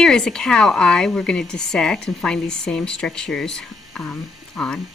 Here is a cow eye we're going to dissect and find these same structures um, on.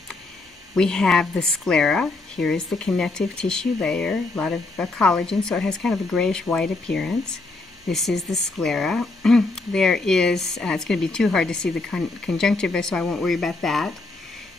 We have the sclera. Here is the connective tissue layer, a lot of uh, collagen, so it has kind of a grayish white appearance. This is the sclera. there is, uh, it's going to be too hard to see the con conjunctiva, so I won't worry about that.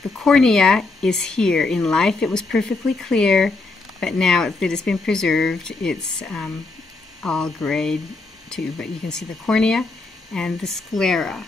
The cornea is here. In life it was perfectly clear, but now that it's been preserved, it's um, all grayed too. But you can see the cornea and the sclera.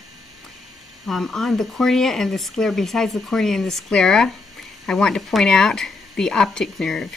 Um, on the cornea and the sclera, besides the cornea and the sclera, I want to point out the optic nerve.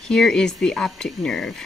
Here is the optic nerve.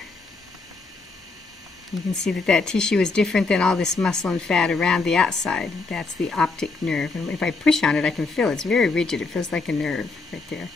You can see that that tissue is different than all this muscle and fat around the outside. That's the optic nerve. And if I push on it, I can feel it. It's very rigid. It feels like a nerve right there.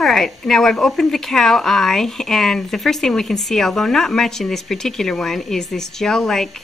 All right, now I've opened the cow eye, and the first thing we can see, although not much in this particular one, is this gel-like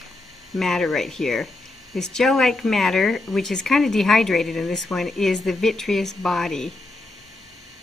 matter right here. This gel-like matter, which is kind of dehydrated in this one, is the vitreous body.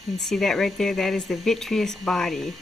You can see that right there. That is the vitreous body.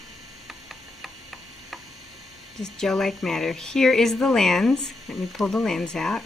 Just gel-like matter. Here is the lens. Let me pull the lens out.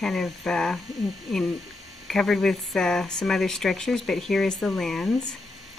Kind of uh, in, in, covered with uh, some other structures, but here is the lens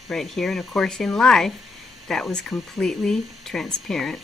right here. And of course, in life, that was completely transparent.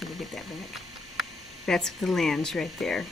Let me get that back. That's the lens right there.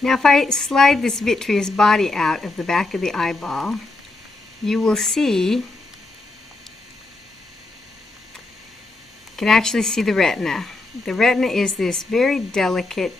Now if I slide this vitreous body out of the back of the eyeball, you will see, you can actually see the retina. The retina is this very delicate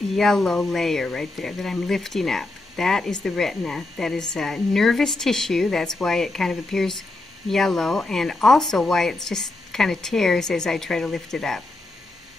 yellow layer right there that I'm lifting up. That is the retina. That is uh, nervous tissue. That's why it kind of appears yellow and also why it just kind of tears as I try to lift it up.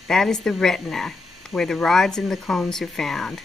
That is the retina, where the rods and the cones are found.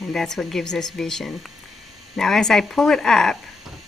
And that's what gives us vision. Now as I pull it up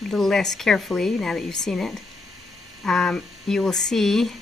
a little less carefully, now that you've seen it, um, you will see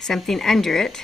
something under it.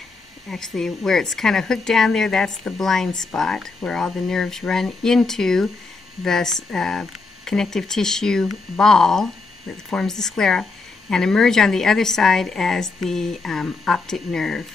Actually, where it's kind of hooked down there, that's the blind spot, where all the nerves run into the uh, connective tissue ball that forms the sclera and emerge on the other side as the um, optic nerve.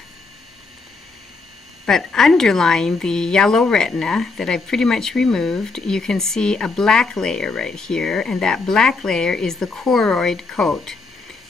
But underlying the yellow retina that I've pretty much removed, you can see a black layer right here, and that black layer is the choroid coat.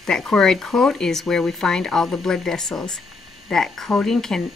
That choroid coat is where we find all the blood vessels. That coating can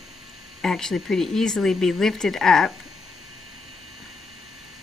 actually pretty easily be lifted up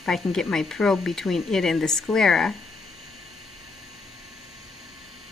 if I can get my probe between it and the sclera.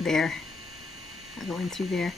There, I'll go in through there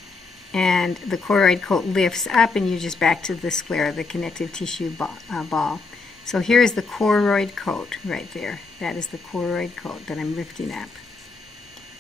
and the choroid coat lifts up and you just back to the sclera, the connective tissue ball, uh, ball. So here is the choroid coat right there. That is the choroid coat that I'm lifting up,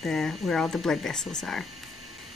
the, where all the blood vessels are.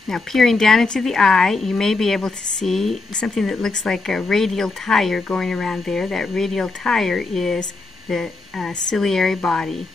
Now peering down into the eye, you may be able to see something that looks like a radial tire going around there. That radial tire is the uh, ciliary body.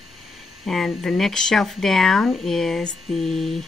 And the next shelf down is the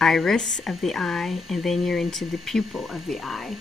iris of the eye, and then you're into the pupil of the eye.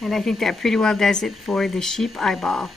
And I think that pretty well does it for the sheep eyeball.